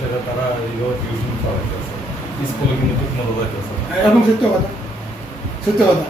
সেটা তারা এইভাবে টিউশন চালাইতেছে স্কুলে কিন্তু ঠিক মতো যাইতেছে না। এবং সত্য কথা সত্য কথা।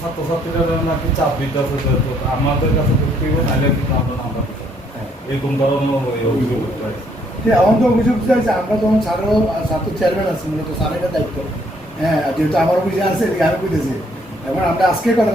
ছাত্রছাত্রীরা নাকি চাপ আমাদের কাছে কিন্তু আমরা নাম্বার দিতে এরকম ধরনের অভিযোগ যে আমার তো অভিযোগ চাইছে আমরা তখন স্যারও ছাত্র চেয়ারম্যান আছি মূলত স্যারের দায়িত্ব। হ্যাঁ যেহেতু আমার অফিসে আছে আমি বুঝতেছি এখন আমরা আজকে কথা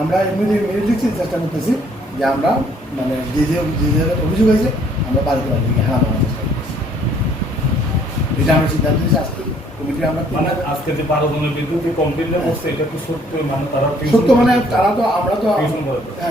আমরা এমনি ইমিডিয়েটলি চেষ্টা করতেছি। যে আমরা মানে যে যে যে অভিযোগ হয়েছে আমরা বাড়িতে বাড়ি দিকে হারা মারার চেষ্টা করছি। এটা আমরা সিদ্ধান্ত নিয়েছি আজকে আমরা মানে মানে, মানে হ্যাঁ, তারা তো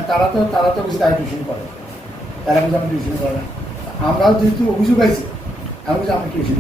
তারা তো তারা তো তারা টিউশন টিউশন যেহেতু অভিযোগ টিউশন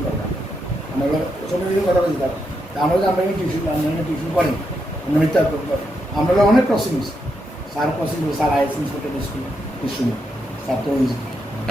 আমরা আমরা যে আমরা টিউশন টিউশন মিথ্যা আমরা অনেক প্রশ্ন স্যার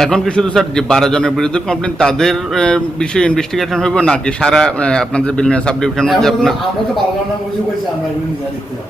এখন কি শুধু স্যার যে বারো জনের বিরুদ্ধে কমপ্লেন তাদের বিষয়ে ইনভেস্টিগেশন হইব নাকি সারা আপনাদের বিল্ডিং সাব ডিভিশন মধ্যে আপনার? আমরা তো বারো জনের অভিযোগ করেছি আমরা এগুলো নিজে দেখতে যাব।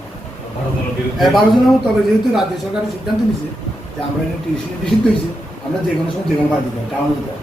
বারো জনের হ্যাঁ, তবে যেহেতু রাজ্য সরকারের সিদ্ধান্ত নিছে যে আমরা এটা টিউশন নিষিদ্ধ হয়েছে আমরা যে কোনো সময় যে কোনো বাড়ি দিতে পারি টাউনে দিতে হবে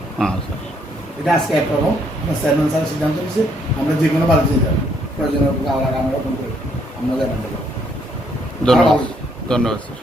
এটা আজকে এক রকম চেয়ারম্যান স্যার সিদ্ধান্ত নিছে আমরা যে কোনো বাড়িতে যাব। প্রয়োজনের আমরা ফোন করি আমরা জানাতে ধন্যবাদ। ধন্যবাদ স্যার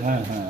হ্যাঁ হ্যাঁ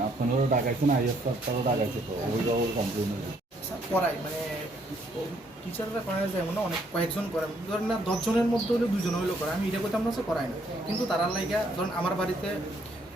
ডাকাইছে তো করায় মানে টিচাররা যায় না অনেক কয়েকজন করে না দশজনের মধ্যে দুজন হলেও করে আমি এটা করতাম আমরা করাই না কিন্তু তারা লাইগা ধরেন আমার বাড়িতে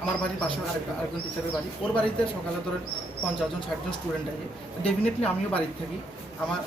আমার বাড়ির পাশে আরেকটা আরেকজন টিচারের বাড়ি। ওর বাড়িতে সকালে ধরেন পঞ্চাশ জন ষাটজন স্টুডেন্ট আছে ডেফিনেটলি আমিও বাড়িতে থাকি। আমার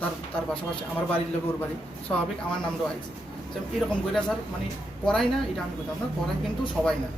তার তার পাশাপাশি আমার বাড়ির লোক ওর বাড়ি। স্বাভাবিক আমার নামটাও আছে তো এরকম করে স্যার মানে করাই না এটা আমি করতাম না। করাই কিন্তু সবাই না।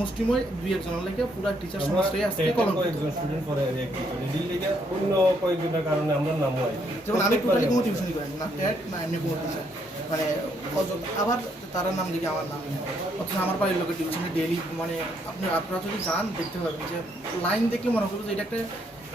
মুষ্টিময় দুই একজনের লাগে পুরো টিচার সমস্তই আজকে কলম স্টুডেন্ট দিল্লিতে অন্য কয়েকজনের কারণে আমরা নাম হয়। যেমন আমি টোটালি কোনো টিউশনই করি না। ট্যাট না এমনি কোনো টিউশন মানে আবার তারা নাম লিখে আমার নাম অথচ আমার বাড়ির লোকের টিউশনে ডেলি মানে আপনি, আপনারা যদি যান, দেখতে পাবেন যে লাইন দেখলে মনে করব যে, এটা একটা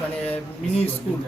মানে মিনি স্কুল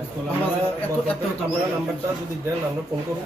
আমরা নাম্বারটা যদি দেন আমরা ফোন করব।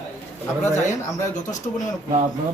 আপনারা জানেন আমরা যথেষ্ট পরিমাণে আপনারা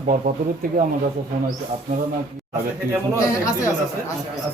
থেকে আমার কাছে ফোন আছে। আপনারা নাকি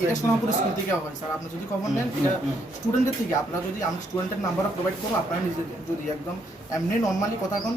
এটা সোনাপুর স্কুল থেকে হয়। স্যার আপনি যদি খবর নেন এটা স্টুডেন্টের থেকে। আপনারা যদি আমি স্টুডেন্টের নাম্বারও প্রোভাইড করব আপনারা নিজে যদি একদম এমনি নর্মালি কথা কন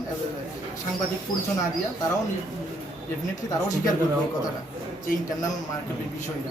সাংবাদিক পরিচয় না দিয়া তারাও ডেফিনেটলি তারাও স্বীকার করবে এই কথাটা যে ইন্টারনাল মার্কেটের বিষয়টা।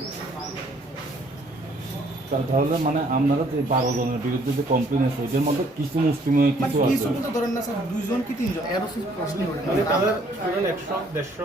তাহলে মানে আপনারা যে বারো জনের বিরুদ্ধে যে কমপ্লেন আছে ওইটার মধ্যে কিছু মুসলিমে মানে কিছু কিছু আছে কিন্তু ধরেন না স্যার দুইজন কি তিনজন? এরও প্রশ্নই ওঠে না। মানে তাহলে স্টুডেন্ট একশো দেড়শো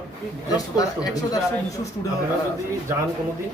একশো দেড়শো দুশো স্টুডেন্ট আপনারা যদি যান কোনোদিন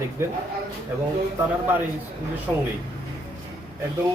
দেখবেন এবং তারার বাড়ি স্কুলের সঙ্গেই। একদম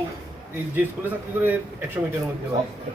এই যে স্কুলে চাকরি করে একশো মিটারের মধ্যে।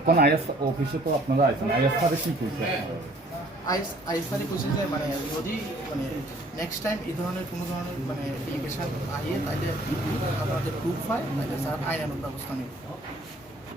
কোন আইএস অফিসে তো আপনারা আছেন আইএস সাথে কি করছে আইসারি বলছে যে মানে যদি মানে নেক্সট টাইম এই ধরনের কোনো ধরনের মানে এলিগেশন আইয়ে তাহলে আপনাদের প্রুফ হয় তাহলে স্যার আইনানুক ব্যবস্থা নেবে।